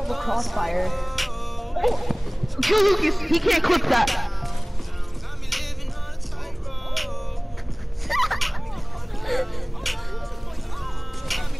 the crossfire. Oh, kill Lucas. He can't clip that.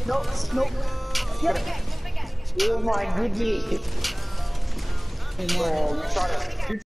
Nope, nope. Oh my goodness. Oh, you